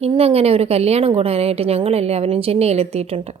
ഇന്നങ്ങനെ ഒരു കല്യാണം കൂടാനായിട്ട് ഞങ്ങളെല്ലാവരും ചെന്നൈയിലെത്തിയിട്ടുണ്ട്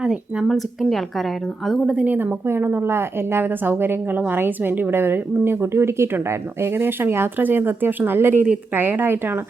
അതെ നമ്മൾ ചിക്കന്റെ ആൾക്കാരായിരുന്നു. അതുകൊണ്ട് തന്നെ നമുക്ക് വേണമെന്നുള്ള എല്ലാവിധ സൗകര്യങ്ങളും അറേഞ്ച്മെന്റും ഇവിടെ മുന്നേ കൂട്ടി ഒരുക്കിയിട്ടുണ്ടായിരുന്നു. ഏകദേശം യാത്ര ചെയ്യുന്നത് അത്യാവശ്യം നല്ല രീതിയിൽ ടയേർഡായിട്ടാണ്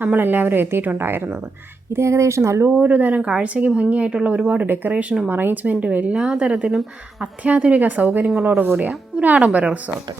നമ്മളെല്ലാവരും എത്തിയിട്ടുണ്ടായിരുന്നത്. ഇത് ഏകദേശം നല്ലൊരു തരം കാഴ്ചയ്ക്ക് ഭംഗിയായിട്ടുള്ള ഒരുപാട് ഡെക്കറേഷനും അറേഞ്ച്മെന്റും എല്ലാ തരത്തിലും അത്യാധുനിക സൗകര്യങ്ങളോടുകൂടിയ ഒരു ആഡംബര റിസോർട്ട്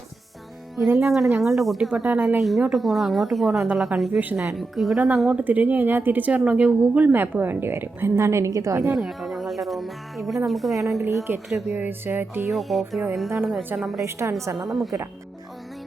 ഇതെല്ലാം കണ്ട് ഞങ്ങളുടെ കുട്ടിപ്പട്ടാലെല്ലാം ഇങ്ങോട്ട് പോകണോ അങ്ങോട്ട് പോകണോ എന്നുള്ള കൺഫ്യൂഷനായിരുന്നു ഇവിടെ നിന്ന് അങ്ങോട്ട് തിരിഞ്ഞു കഴിഞ്ഞാൽ തിരിച്ചു വരണമെങ്കിൽ ഗൂഗിൾ മാപ്പ് വേണ്ടി വരും എന്നാണ് എനിക്ക് തോന്നിയത്. കേട്ടോ ഞങ്ങളുടെ റൂം ഇവിടെ നമുക്ക് വേണമെങ്കിൽ ഈ കെറ്റിൽ ഉപയോഗിച്ച് ടീയോ കോഫിയോ എന്താണെന്ന് വെച്ചാൽ നമ്മുടെ ഇഷ്ടാനുസരണം നമുക്കിടാം.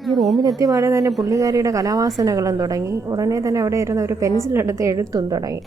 ഈ റൂമിലെത്തിയ പാടെ തന്നെ പുള്ളിക്കാരിയുടെ കലാവാസനകളും തുടങ്ങി. ഉടനെ തന്നെ അവിടെ ഇരുന്ന ഒരു പെൻസിലെടുത്ത് എഴുത്തും തുടങ്ങി.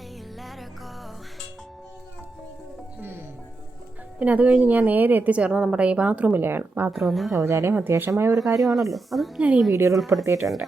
പിന്നെ അത് കഴിഞ്ഞ് ഞാൻ നേരെ എത്തിച്ചേർന്ന നമ്മുടെ ഈ ബാത്റൂമിലാണ് ബാത്റൂമും ശൗചാലയം അത്യാവശ്യമായ ഒരു കാര്യമാണല്ലോ. അതും ഞാൻ ഈ വീഡിയോയിൽ ഉൾപ്പെടുത്തിയിട്ടുണ്ട്.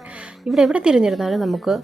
ഇവിടെ എവിടെ തിരിഞ്ഞിരുന്നാലും നമുക്ക്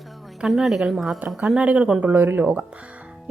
കണ്ണാടികൾ മാത്രം കണ്ണാടികൾ കൊണ്ടുള്ള ഒരു ലോകം.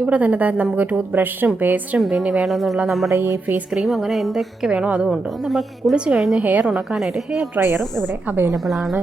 ഇവിടെ തന്നെ നമുക്ക് ടൂത്ത് ബ്രഷും പേസ്റ്റും പിന്നെ വേണമെന്നുള്ള നമ്മുടെ ഈ ഫേസ് ക്രീം അങ്ങനെ എന്തൊക്കെ വേണോ അതുകൊണ്ട്. നമ്മൾ കുളിച്ച് കഴിഞ്ഞ് ഹെയർ ഉണക്കാനായിട്ട് ഹെയർ ഡ്രയറും ഇവിടെ അവൈലബിൾ ആണ്.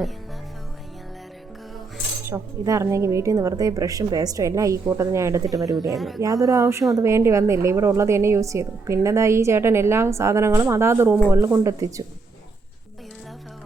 ഷോ ഇതറിഞ്ഞെങ്കിൽ വീട്ടിൽ നിന്ന് വെറുതെ ബ്രഷും പേസ്റ്റും എല്ലാം ഈ കൂട്ടത്തിൽ ഞാൻ എടുത്തിട്ട് വരൂലായിരുന്നു യാതൊരു ആവശ്യവും അത് വേണ്ടി വന്നില്ല. ഇവിടെ ഉള്ളത് തന്നെ യൂസ് ചെയ്തു. പിന്നെ ദാ ഈ ചേട്ടൻ എല്ലാ സാധനങ്ങളും അതാത് റൂമുകളിൽ കൊണ്ടെത്തിച്ചു.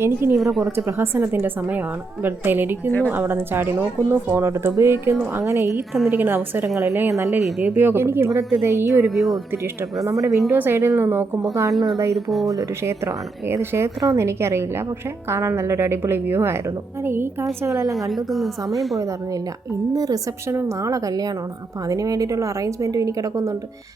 എനിക്കിനി ഇവിടെ കുറച്ച് പ്രഹസനത്തിന്റെ സമയമാണ്. ബെഡ്തയിലിരിക്കുന്നു അവിടെ നിന്ന് ചാടി നോക്കുന്നു ഫോൺ എടുത്ത് ഉപയോഗിക്കുന്നു. അങ്ങനെ ഈ തന്നിരിക്കുന്ന അവസരങ്ങളെല്ലാം ഞാൻ നല്ല രീതിയിൽ ഉപയോഗം എനിക്ക് ഇവിടുത്തെ ഈ ഒരു വ്യൂ ഒത്തിരി ഇഷ്ടപ്പെടും. നമ്മുടെ വിൻഡോ സൈഡിൽ നിന്ന് നോക്കുമ്പോൾ കാണുന്നത് ഇതുപോലൊരു ക്ഷേത്രമാണ്. ഏത് ക്ഷേത്രമെന്ന് എനിക്കറിയില്ല പക്ഷേ കാണാൻ നല്ലൊരു അടിപൊളി വ്യൂ ആയിരുന്നു. അങ്ങനെ ഈ കാഴ്ചകളെല്ലാം കണ്ടെത്തുന്ന സമയം പോയത് അറിഞ്ഞില്ല. ഇന്ന് റിസപ്ഷനും നാളെ കല്യാണമാണ്. അപ്പോൾ അതിന് വേണ്ടിയിട്ടുള്ള അറേഞ്ച്മെന്റും എനിക്ക് കിടക്കുന്നുണ്ട്.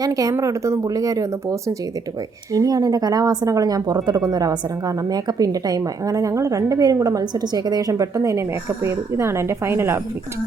ഞാൻ ക്യാമറ എടുത്തതും പുള്ളിക്കാരും ഒന്ന് പോസ്റ്റും ചെയ്തിട്ട് പോയി. ഇനിയാണ് എന്റെ കലാവാസനകൾ ഞാൻ പുറത്തെടുക്കുന്ന ഒരു അവസരം. കാരണം മേക്കപ്പിന്റെ ടൈമായി അങ്ങനെ ഞങ്ങൾ രണ്ടുപേരും കൂടെ മത്സരിച്ച് ഏകദേശം പെട്ടെന്ന് തന്നെ മേക്കപ്പ് ചെയ്തു. ഇതാണ് എന്റെ ഫൈനൽ ഔട്ട്ഫിറ്റ്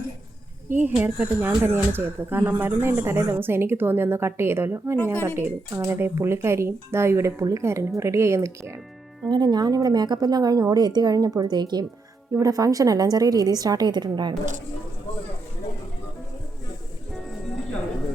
ഈ ഹെയർ കട്ട് ഞാൻ തന്നെയാണ് ചെയ്തത്. കാരണം മരുന്നതിന്റെ തലേ ദിവസം എനിക്ക് തോന്നി ഒന്ന് കട്ട് ചെയ്തല്ലോ അങ്ങനെ ഞാൻ കട്ട് ചെയ്തു. അങ്ങനെ ദേ പുള്ളിക്കാരിയും ദാ ഇവിടെ പുള്ളിക്കാരനും റെഡി ആയി നിൽക്കുകയാണ്. അങ്ങനെ ഞാനിവിടെ മേക്കപ്പ് എല്ലാം കഴിഞ്ഞ് ഓടി എത്തി കഴിഞ്ഞപ്പോഴത്തേക്കും ഇവിടെ ഫംഗ്ഷൻ എല്ലാം ചെറിയ രീതിയിൽ സ്റ്റാർട്ട് ചെയ്തിട്ടുണ്ടായിരുന്നു.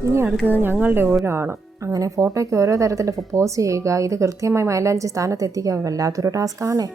ഇനി അടുത്തത് ഞങ്ങളുടെ ഊഴമാണ് അങ്ങനെ ഫോട്ടോയ്ക്ക് ഓരോ തരത്തിൽ പോസ് ചെയ്യുക ഇത് കൃത്യമായി മൈലാഞ്ചി സ്ഥാനത്ത് എത്തിക്കുക വല്ലാത്തൊരു ടാസ്ക് ആണേ.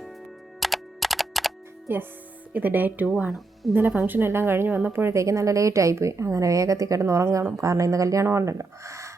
യെസ് ഇത് ഡേ ടു ആണ്. ഇന്നലെ ഫംഗ്ഷൻ എല്ലാം കഴിഞ്ഞ് വന്നപ്പോഴത്തേക്ക് നല്ല ലേറ്റ് ആയിപ്പോയി. അങ്ങനെ വേഗത്തിൽ കിടന്ന് ഉറങ്ങണം. കാരണം ഇന്ന് കല്യാണം ഉണ്ടല്ലോ.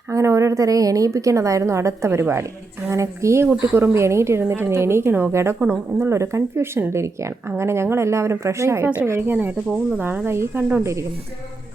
അങ്ങനെ ഓരോരുത്തരെയും എണീപ്പിക്കേണ്ടതായിരുന്നു അടുത്ത പരിപാടി. അങ്ങനെ ഈ കുട്ടി കുറുമ്പ് എണീറ്റിരുന്നിട്ട് എണീക്കണോ കിടക്കണോ എന്നുള്ളൊരു കൺഫ്യൂഷനിലിരിക്കുകയാണ് അങ്ങനെ ഞങ്ങളെല്ലാവരും ഫ്രഷ് ആയിട്ട് കഴിക്കാനായിട്ട് പോകുന്നതാണ് ഈ കണ്ടുകൊണ്ടിരിക്കുന്നത്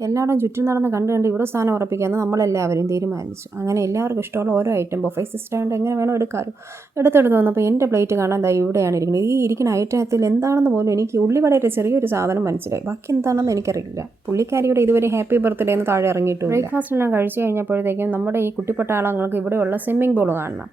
എല്ലായിടും ചുറ്റും നടന്ന് കണ്ട് കണ്ട് ഇവിടെ സ്ഥാനം ഉറപ്പിക്കാമെന്ന് നമ്മളെല്ലാവരും തീരുമാനിച്ചു. അങ്ങനെ എല്ലാവർക്കും ഇഷ്ടമുള്ള ഓരോ ഐറ്റം ബൊഫേ സിസ്റ്റം ആയതുകൊണ്ട് എങ്ങനെ വേണോ എടുക്കാമല്ലോ എടുത്തെടുത്ത് വന്നപ്പോൾ എന്റെ പ്ലേറ്റ് കാണാൻ ദാ ഇവിടെയാണ് ഇരിക്കുന്നത്. ഈ ഇരിക്കുന്ന ഐറ്റത്തിൽ എന്താണെന്ന് പോലും എനിക്ക് ഉള്ളിവടയുടെ ചെറിയൊരു സാധനം മനസ്സിലായി. ബാക്കി എന്താണെന്ന് എനിക്കറിയില്ല. പുള്ളിക്കാരിയുടെ ഇതുവരെ ഹാപ്പി ബർത്ത്ഡേ എന്ന് താഴെ ഇറങ്ങിയിട്ടുണ്ട് ബ്രേക്ക്ഫാസ്റ്റ് എല്ലാം കഴിച്ചു കഴിഞ്ഞപ്പോഴത്തേക്കും നമ്മുടെ ഈ കുട്ടിപ്പട്ടാളങ്ങൾക്ക് ഇവിടെയുള്ള സ്വിമ്മിംഗ് പൂൾ കാണണം.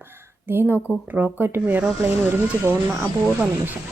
ദേ നോക്കൂ റോക്കറ്റും എയറോപ്ലെയിനും ഒരുമിച്ച് പോകുന്ന അപൂർവ നിമിഷം.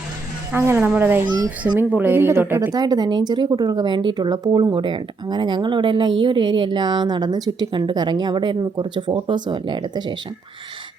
അങ്ങനെ നമ്മുടെ ഈ സ്വിമ്മിംഗ് പൂൾ ഏരിയ തൊട്ടടുത്തായിട്ട് തന്നെയും ചെറിയ കുട്ടികൾക്ക് വേണ്ടിയിട്ടുള്ള പൂളും കൂടെയുണ്ട് അങ്ങനെ ഞങ്ങളിവിടെ എല്ലാം ഈ ഒരു ഏരിയ എല്ലാം നടന്ന് ചുറ്റി കണ്ട് കറങ്ങി അവിടെ ഇരുന്ന് കുറച്ച് ഫോട്ടോസും എല്ലാം എടുത്ത ശേഷം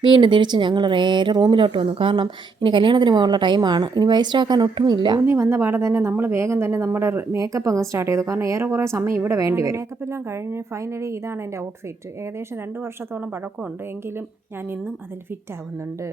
വീണ്ടും തിരിച്ച് ഞങ്ങൾ നേരെ റൂമിലോട്ട് വന്നു. കാരണം ഇനി കല്യാണത്തിന് പോകാനുള്ള ടൈമാണ് ഇനി വേസ്റ്റ് ആക്കാൻ ഒട്ടുമില്ല. ഇനി വന്ന പാടെ തന്നെ നമ്മൾ വേഗം തന്നെ നമ്മുടെ മേക്കപ്പ് അങ്ങ് സ്റ്റാർട്ട് ചെയ്തു. കാരണം ഏറെ കുറേ സമയം ഇവിടെ വേണ്ടി വരും. മേക്കപ്പ് എല്ലാം കഴിഞ്ഞ് ഫൈനലി ഇതാണ് എന്റെ ഔട്ട്ഫിറ്റ് ഏകദേശം രണ്ട് വർഷത്തോളം പഴക്കമുണ്ട്. എങ്കിലും ഞാൻ ഇന്നും അതിൽ ഫിറ്റ് ആവുന്നുണ്ട്.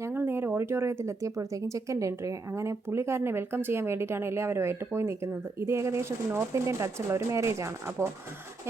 ഞങ്ങൾ നേരെ ഓഡിറ്റോറിയത്തിൽ എത്തിയപ്പോഴത്തേക്കും ചെക്കന്റെ എൻട്രി അങ്ങനെ പുള്ളിക്കാരനെ വെൽക്കം ചെയ്യാൻ വേണ്ടിയിട്ടാണ് എല്ലാവരുമായിട്ട് പോയി നിൽക്കുന്നത്. ഇത് ഏകദേശം നോർത്ത് ഇന്ത്യൻ ടച്ചുള്ള ഒരു മാരേജ് ആണ്. അപ്പോൾ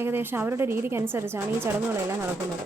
ഏകദേശം അവരുടെ രീതിക്കനുസരിച്ചാണ് ഈ ചടങ്ങുകളെല്ലാം നടക്കുന്നത്.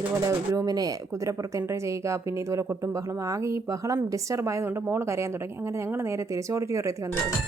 ഇതുപോലെ ഗ്രൂമിനെ കുതിരപ്പുറത്ത് എൻട്രി ചെയ്യുക പിന്നെ ഇതുപോലെ കൊട്ടും ബഹളം ആകെ ഈ ബഹളം ഡിസ്റ്റർബ് ആയതുകൊണ്ട് മോൾ കരയാൻ തുടങ്ങി. അങ്ങനെ ഞങ്ങൾ നേരെ തിരിച്ച് ഓഡിറ്റോറിയത്തിൽ വന്നിരുന്നു.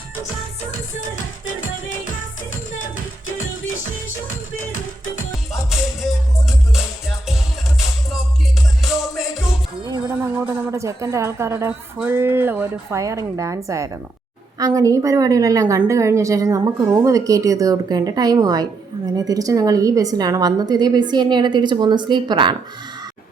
ചെക്കന്റെ ആൾക്കാരുടെ ഫുൾ ഒരു ഫയറിങ് ഡാൻസ് ആയിരുന്നു. അങ്ങനെ ഈ പരിപാടികളെല്ലാം കണ്ടു കഴിഞ്ഞ ശേഷം നമുക്ക് റൂം വെക്കേറ്റ് ചെയ്ത് കൊടുക്കേണ്ട ടൈമുമായി അങ്ങനെ തിരിച്ച് ഞങ്ങൾ ഈ ബസ്സിലാണ് വന്നത് ഇതേ ബസ് തന്നെയാണ്. തിരിച്ചു പോകുന്നത് സ്ലീപ്പറാണ്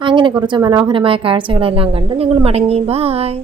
അങ്ങനെ കുറച്ച് മനോഹരമായ കാഴ്ചകളെല്ലാം കണ്ട് ഞങ്ങൾ മടങ്ങി. ബായ്